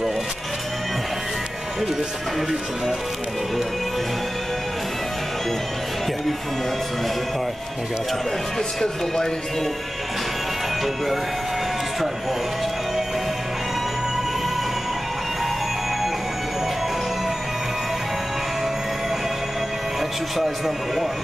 rolling. Maybe this, maybe from that side of it. Yeah. Maybe from that side. All right, I got you. Yeah, Just because the light is a little, little better. Just try to blow it. Exercise number one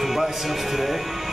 for biceps today.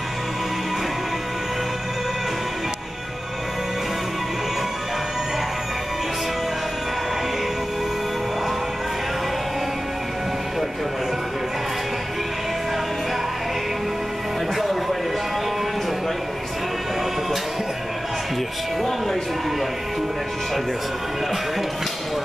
Yes. The wrong ways would be like do an exercise Yes. that you're not ready for.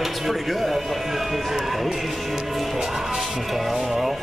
It's pretty good. Okay, well,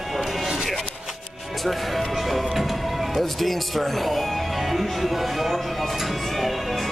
That's Dean's turn. Usually work large enough to be small enough.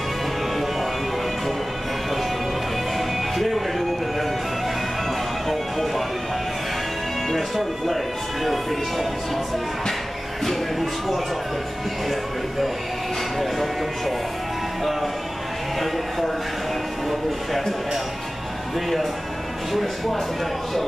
Whole body or whole person. Today we're gonna do a little bit of everything. Uh, Whole, body. We're gonna start with legs. They're the biggest focus muscles. We're gonna do squats off the Yeah, go. Yeah, don't, don't show off. Uh, I work hard, a little bit fast I have. The, uh, we're gonna squat the neck. So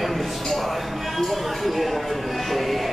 when you squat, you want to do a little over the shoulder.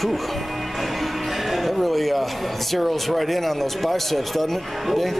Whew. That really uh, zeroes right in on those biceps, doesn't it, Dean?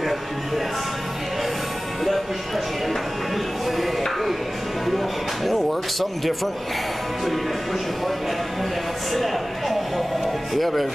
It'll work, something different. Yeah, baby.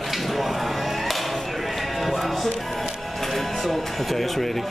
okay, it's ready.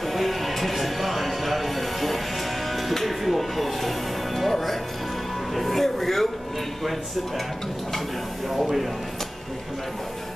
All right. There we go. And then go ahead and sit back. Sit down. Get all the way down. Then come back up.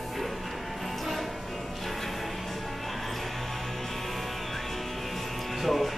So,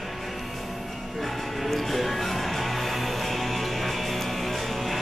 really good.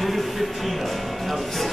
We do 15 of them. Now let's sit.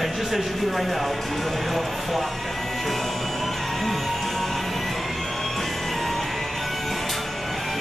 And just as you do right now, you're going to to flop down. with your elbow.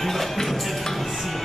To put the seat.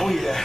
Oh, yeah.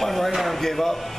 My right arm gave up.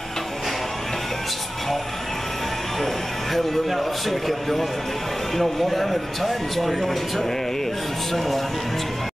Had a little off, so I kept doing it. You know, one arm at a time is pretty good. Yeah, it is. Single arm.